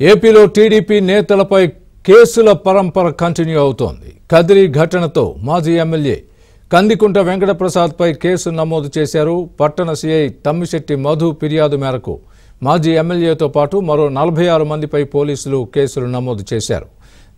ఏపీలో టీడీపీ నేతలపై కేసుల పరంపర కంటిన్యూ అవుతోంది. కదిరి ఘటనతో మాజీ ఎమ్మెల్యే కందికుంట వెంకటప్రసాద్పై కేసు నమోదు చేశారు. పట్టణ సీఐ తమ్మిశెట్టి మధు ఫిర్యాదు మేరకు మాజీ ఎమ్మెల్యేతో పాటు మరో నలభై ఆరు మందిపై పోలీసులు కేసులు నమోదు చేశారు.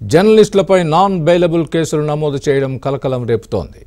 జర్నలిస్టులపై నాన్ బెయిలబుల్ కేసులు నమోదు చేయడం కలకలం రేపుతోంది.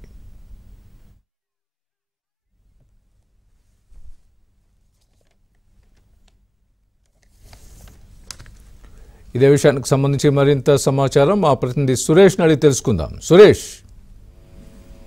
ఇదే విషయానికి సంబంధించి మరింత సమాచారం మా ప్రతినిధి సురేష్ నడి తెలుసుకుందాం. సురేష్.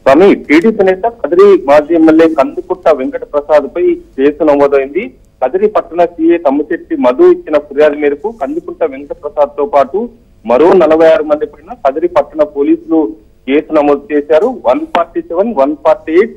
స్వామి టీడీపీ నేత కదిరి మాజీ ఎమ్మెల్యే కందుకుట్ట వెంకట ప్రసాద్ పై కేసు నమోదైంది. కదిరి పట్టణ సీఏ తమ్మిశెట్టి మధు ఇచ్చిన ఫిర్యాదు మేరకు కందుకుంట వెంకట ప్రసాద్తో పాటు మరో నలభై ఆరు మంది పైన కదిరి పట్టణ పోలీసులు కేసు నమోదు చేశారు. One forty seven one forty eight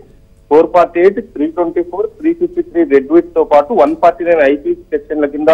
four forty eight three twenty four three fifty three read విట్తో పాటు వన్ ఫార్టీ నైన్ ఐపీ సెక్షన్ల కింద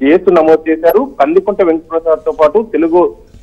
కేసు నమోదు చేశారు. కందికుంట వెంకటప్రసాద్తో పాటు తెలుగు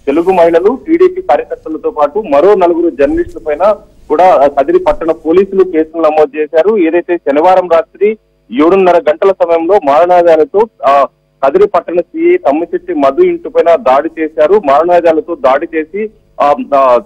తెలుగు మహిళలు టీడీపీ కార్యకర్తలతో పాటు మరో నలుగురు జర్నలిస్టుల పైన కూడా కదిరి పట్టణ పోలీసులు కేసులు నమోదు చేశారు. ఏదైతే శనివారం రాత్రి ఏడున్నర గంటల సమయంలో మారణాదాలతో ఆ, కదిరి పట్టణ సిఐ తమ్మిశెట్టి మధు ఇంటి పైన దాడి చేశారు. మారణాదాలతో దాడి చేసి ఆ,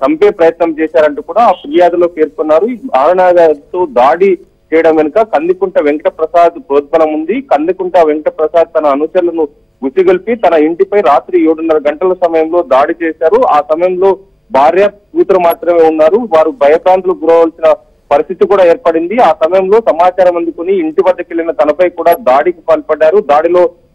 చంపే ప్రయత్నం చేశారంటూ కూడా ఆ ఫిర్యాదులో పేర్కొన్నారు. ఈ మారణాదాలతో దాడి చేయడం వెనుక కందికుంట వెంకట ప్రసాద్ ప్రోద్బలం ఉంది. కందికుంట వెంకట ప్రసాద్ తన అనుచరులను ఉసిగొల్పి తన ఇంటిపై రాత్రి ఏడున్నర గంటల సమయంలో దాడి చేశారు. ఆ సమయంలో భార్య కూతురు మాత్రమే ఉన్నారు. వారు భయభ్రాంతులకు గురవలసిన పరిస్థితి కూడా ఏర్పడింది. ఆ సమయంలో సమాచారం అందుకుని ఇంటి వద్దకు వెళ్ళిన తనపై కూడా దాడికి పాల్పడ్డారు. దాడిలో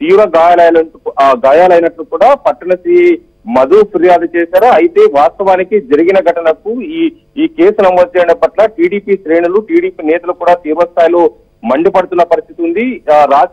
తీవ్ర గాయాలైనట్టు గాయాలైనట్లు కూడా పట్టణ సిఐ మధు ఫిర్యాదు చేశారు. అయితే వాస్తవానికి జరిగిన ఘటనకు ఈ ఈ కేసు నమోదు చేయడం పట్ల టీడీపీ శ్రేణులు టీడీపీ నేతలు కూడా తీవ్రస్థాయిలో మండిపడుతున్న పరిస్థితి ఉంది.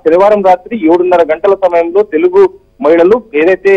శనివారం రాత్రి ఏడున్నర గంటల సమయంలో తెలుగు మహిళలు ఏదైతే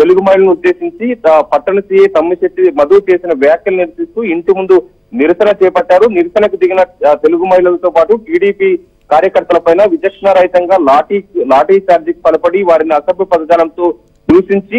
తెలుగు మహిళలను ఉద్దేశించి పట్టణ సీఏ తమ్మిశెట్టి మధు చేసిన వ్యాఖ్యలు నిరసిస్తూ ఇంటి ముందు నిరసన చేపట్టారు. నిరసనకు దిగిన తెలుగు మహిళలతో పాటు టీడీపీ కార్యకర్తల పైన విచక్షణారహితంగా లాఠీ లాఠీ చార్జీకి పలపడి వారిని అసభ్య పదజాలంతో దూషించి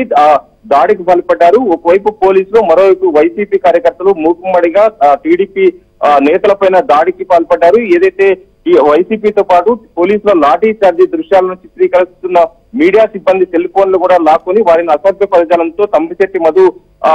దాడికి పాల్పడ్డారు. ఒకవైపు పోలీసులు మరోవైపు వైసీపీ కార్యకర్తలు మూకుమ్మడిగా టీడీపీ ఆ, నేతలపైన దాడికి పాల్పడ్డారు. ఏదైతే ఈ వైసీపీతో పాటు పోలీసుల లాఠీ చార్జీ దృశ్యాలను చిత్రీకరిస్తున్న మీడియా సిబ్బంది సెల్ ఫోన్లు కూడా లాక్కొని వారిని అసభ్య పదజాలంతో తమ్మిశెట్టి మధు ఆ,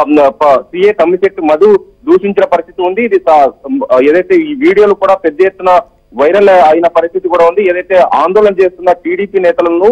సీఏ తమ్మిశెట్టి మధు దూషించిన పరిస్థితి ఉంది. ఇది ఏదైతే ఈ వీడియోలు కూడా పెద్ద ఎత్తున వైరల్ అయిన పరిస్థితి కూడా ఉంది. ఏదైతే ఆందోళన చేస్తున్న టీడీపీ నేతలను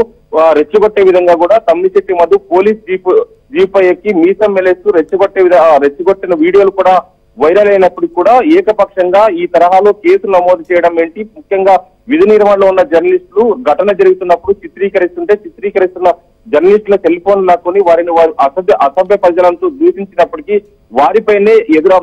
రెచ్చగొట్టే విధంగా కూడా Tammisetti Madhu police jeep jeep ఎక్కి మీసం మెలేస్తూ రెచ్చగొట్టే విధ రెచ్చగొట్టిన వీడియోలు కూడా వైరల్ అయినప్పటికీ కూడా ఏకపక్షంగా ఈ తరహాలో కేసులు నమోదు చేయడం ఏంటి? ముఖ్యంగా విధి నిర్వహణలో ఉన్న జర్నలిస్టులు ఘటన జరుగుతున్నప్పుడు చిత్రీకరిస్తుంటే చిత్రీకరిస్తున్న జర్నలిస్టుల సెల్ ఫోన్ లాక్కొని వారిని వారు అసభ్య అసభ్య ప్రజలంతో దూషించినప్పటికీ వారిపైనే ఎదురు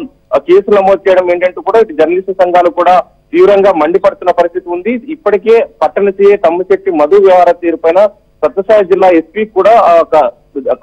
కేసులు నమోదు చేయడం ఏంటంటే కూడా ఇటు జర్నలిస్టు సంఘాలు కూడా తీవ్రంగా మండిపడుతున్న పరిస్థితి ఉంది. ఇప్పటికే పట్టణ సీఏ తమ్మిశెట్టి మధు వ్యవహార తీరుపైన సత్యసాయి జిల్లా ఎస్పీ కూడా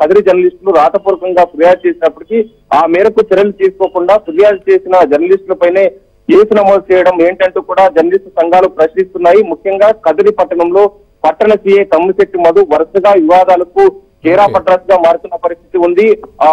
కదిరి జర్నలిస్టులు రాతపూర్వకంగా ఫిర్యాదు చేసినప్పటికీ ఆ మేరకు చర్యలు తీసుకోకుండా ఫిర్యాదు చేసిన జర్నలిస్టులపైనే కేసు నమోదు చేయడం ఏంటంటూ కూడా జర్నలిస్టు సంఘాలు ప్రశ్నిస్తున్నాయి. ముఖ్యంగా కదిరి పట్టణంలో పట్టణ సీఏ తమ్మిశెట్టి మధు వరుసగా వివాదాలకు కేరాపట్రస్గా మారుతున్న పరిస్థితి ఉంది. ఆ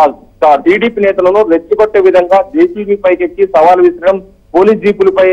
టీడీపీ నేతలను రెచ్చగొట్టే విధంగా జేసీబీ పైకి ఎక్కి సవాల్ విసరడం పోలీస్ జీపులపై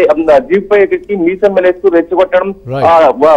జీప్ పై ఎక్కి మీసం మెలేస్తూ రెచ్చగొట్టడం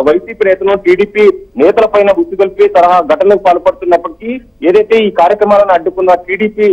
వైసీపీ నేతలు టీడీపీ నేతల పైన ఉసిగొల్పి తరహా ఘటనలకు పాల్పడుతున్నప్పటికీ ఏదైతే ఈ కార్యక్రమాలను అడ్డుకున్న టీడీపీ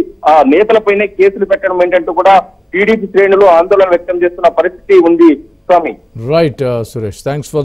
నేతలపైనే కేసులు పెట్టడం ఏంటంటూ కూడా టీడీపీ శ్రేణులు ఆందోళన వ్యక్తం చేస్తున్న పరిస్థితి ఉంది. Swamy. Right Suresh thanks for